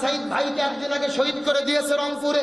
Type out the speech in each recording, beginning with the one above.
সাইদ ভাইকে একদিন আগে শহীদ করে দিয়েছে রংপুরে।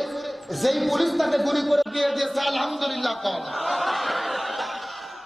যেই পুলিশ তাকে গুলি করে দিয়ে দিয়েছে, আলহামদুলিল্লাহ কম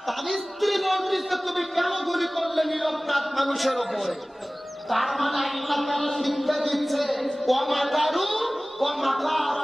তার স্ত্রী বলতেছে, তুমি কেন গুলি করলে নিরপরাধ মানুষের উপরে? তার মানে আল্লাহ তাআলা শিক্ষা দিচ্ছে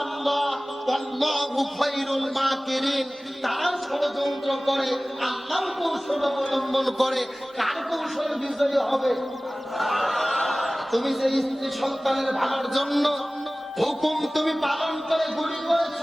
আল্লাহ আল্লাহু খায়রুল মাকিরিন। তারা ষড়যন্ত্র করে আল্লাহ কৌশল অবলম্বন করে। কার কৌশল বিজয়ী হবে? তুমি যে স্ত্রী সন্তানের ভালোর জন্য হুকুম তুমি পালন করে গুলি করেছ,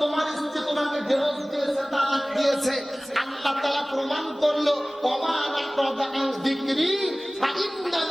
তোমার স্ত্রী তোমাকে ডিভোর্স দিয়েছে, তালাক দিয়েছে। আল্লাহ তাআলা প্রমাণ করল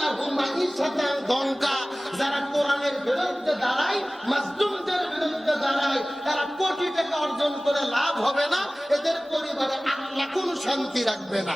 লাহু মাইশাতান দনকা। যারা কোরআনের বিরুদ্ধে দাঁড়ায়, মাজলুমদের বিরুদ্ধে দাঁড়ায়, তারা কোটি টাকা অর্জন করে লাভ হবে না, এদের পরিবারে আল্লাহ কোনো শান্তি রাখবে না।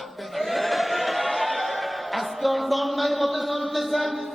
আজকে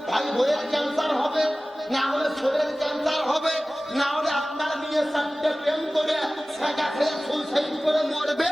ভাই বইয়ের ক্যান্সার হবে, না হলে শরীরের ক্যান্সার হবে, না হলে আপনার নিয়ে চারটে প্রেম করে সুইসাইড করে মরবে।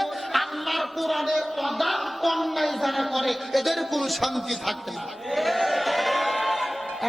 অন্যায় যারা করে, এদের কোনো শান্তি থাকবে না।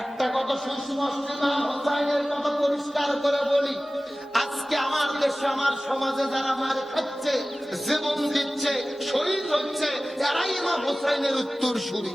একটা কথা হোসাইনের কথা পরিষ্কার করে বলি, আজকে আমার দেশে, আমার সমাজে যারা মার খাচ্ছে, জীবন দিচ্ছে, শহীদ হচ্ছে, এরাই ইমাম হোসাইনের উত্তর শুরি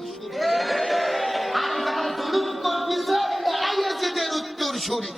এজিদের উত্তর শুরি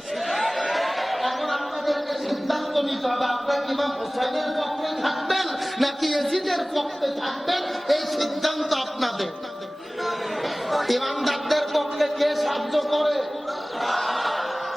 এখন আপনাদেরকে সিদ্ধান্ত নিতে হবে হোসাইনের পক্ষে থাকবেন নাকি পক্ষে থাকবেন? এই সিদ্ধান্ত আপনাদের। পক্ষে কে সাহায্য করে?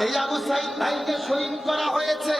এই আবু সাইদ ভাইকে শহীদ করা হয়েছে।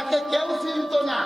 একে কেউ চিনত না।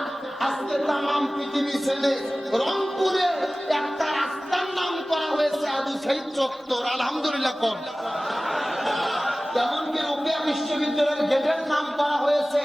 আজকে তাম পৃথিবী ছেড়ে রংপুরে একটা রাস্তার নাম করা হয়েছে আবু সাইদ চত্বর। আলহামদুলিল্লাহ এমনকি রোকেয়া বিশ্ববিদ্যালয়ের গেটের নাম করা হয়েছে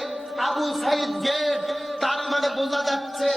আবু সাইদ গেট। তার মানে বোঝা যাচ্ছে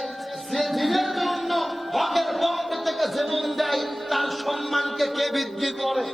যে দিনের জন্য হকের পক্ষ থেকে জীবন দেয়, তার সম্মানকে কে বৃদ্ধি করে?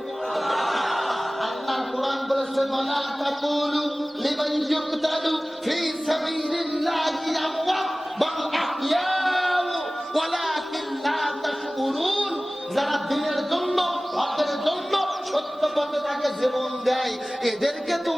সত্য তাকে জীবন দেয়, এদেরকে তোমরা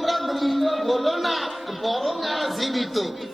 বলো না বরং আজীবিত জীবিত